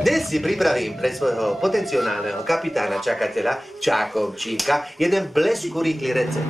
Dnes si pripravím pre svojho potenciálneho kapitána čakateľa, Čákovčíka, jeden blesku rýchly recept.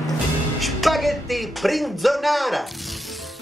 Špagety Prinzonara.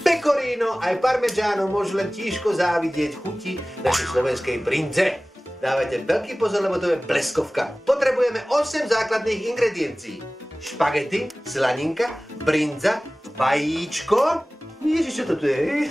Pecorino aj parmegiano môžu len tížko závidieť chuti našej slovenskej brinze. Dávajte veľký pozor, lebo to je bleskovka. Potrebujeme 8 základných ingrediencií. Špagety, slaninka, brinza, vajíčko. Ježiš, čo to tu je?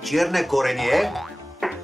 Čierne korenie,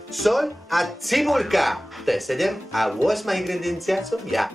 sol a cibulka. To je 7 a 8 ingrediencia som ja.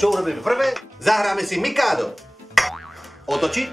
Čo urobíme prvé? Zahráme si Mikado. Otočiť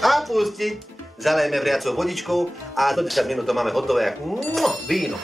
a pustiť. Zalejeme vriacou vodičkou a do 10 minút to máme hotové ako víno.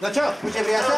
No čo, chcete vriaca?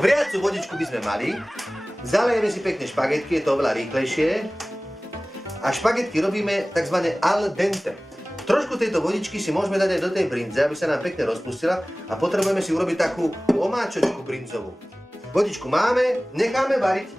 Vriacu vodičku by sme mali. Zalejeme si pekne špagetky, je to oveľa rýchlejšie. A špagetky robíme tzv. al dente. Trošku tejto vodičky si môžeme dať aj do tej brinze, aby sa nám pekne rozpustila a potrebujeme si urobiť takú omáčočku brinzovú. Vodičku máme, necháme variť.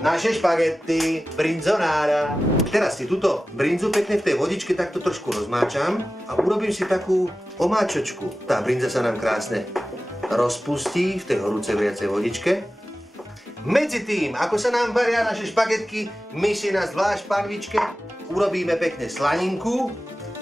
Naše špagety, brinzonára. Teraz si túto brinzu pekne v tej vodičke takto trošku rozmáčam a urobím si takú omáčočku. Tá brinza sa nám krásne rozpustí v tej horúcej vriacej vodičke. Medzi tým, ako sa nám varia naše špagetky, my si na zvlášť panvičke urobíme pekne slaninku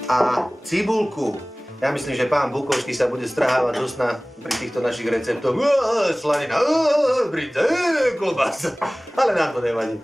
a cibulku. Ja myslím, že pán Bukovský sa bude strahávať do sna pri týchto našich receptoch. Slanina, brinza, klobása. Ale nám to nevadí.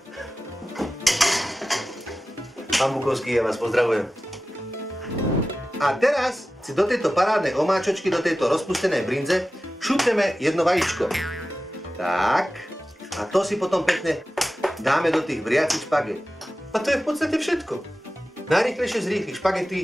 Pán Bukovský, ja vás pozdravujem. A teraz si do tejto parádnej omáčočky, do tejto rozpustenej brinze šupneme jedno vajíčko. Tak. A to si potom pekne dáme do tých vriacich špaget. A to je v podstate všetko. Najrýchlejšie z rýchlych špagety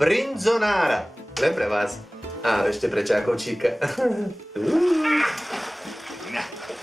brinzonára. Len pre vás. A ešte pre Čákovčíka.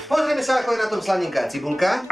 Pozrieme sa, ako je na tom slaninka a cibulka.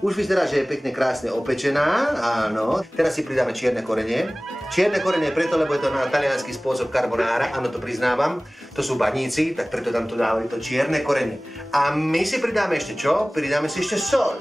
Už vyzerá, že je pekne krásne opečená, áno. Teraz si pridáme čierne korenie. Čierne korenie preto, lebo je to na talianský spôsob carbonara, áno, to priznávam. To sú baníci, tak preto tam to dávali to čierne korenie. A my si pridáme ešte čo? Pridáme si ešte sol.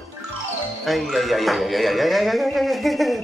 Aj, aj, aj, aj, aj, aj, aj, aj, aj, aj.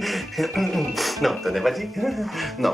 No, to nevadí. No.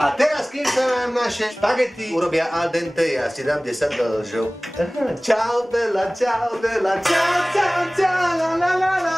A teraz, kým sa nám naše špagety urobia al dente, ja si dám 10 dlžok. Čau, Bela, čau, Bela, čau, čau, čau, la, la, la, la,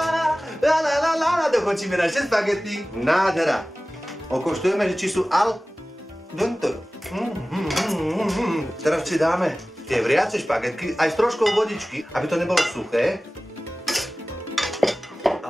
la, la, la, la, la, dokončíme naše špagety. Nádhera. Okoštujeme, že či sú al dente. Teraz si dáme tie vriace špagetky, aj s troškou vodičky, aby to nebolo suché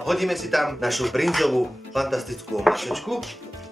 hodíme si tam našu brinzovú fantastickú mašečku.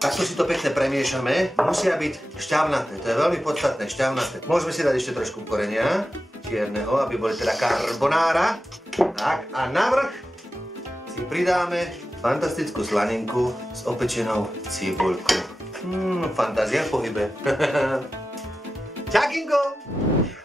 Takto si to pekne premiešame. Musia byť šťavnaté, to je veľmi podstatné, šťavnaté. Môžeme si dať ešte trošku korenia čierneho, aby boli teda karbonára. Tak, a navrch si pridáme fantastickú slaninku s opečenou cibulkou. Mmm, fantázia v pohybe. Čakinko!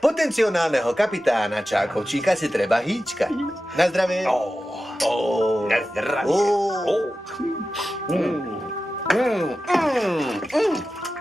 Potenciálneho kapitána Čákovčíka si treba hýčkať. Na zdravie. Oh. Oh. Na zdravie. Oh. Mm. Mm. Mm.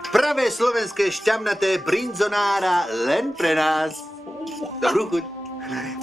Pravé slovenské šťavnaté brinzonára len pre nás. Dobrú chuť.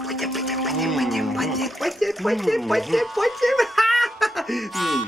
Poďte, poďte, poďte, poďte, poďte, poďte, poďte, poďte, poďte. Mm.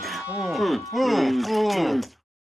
Mm. Mm.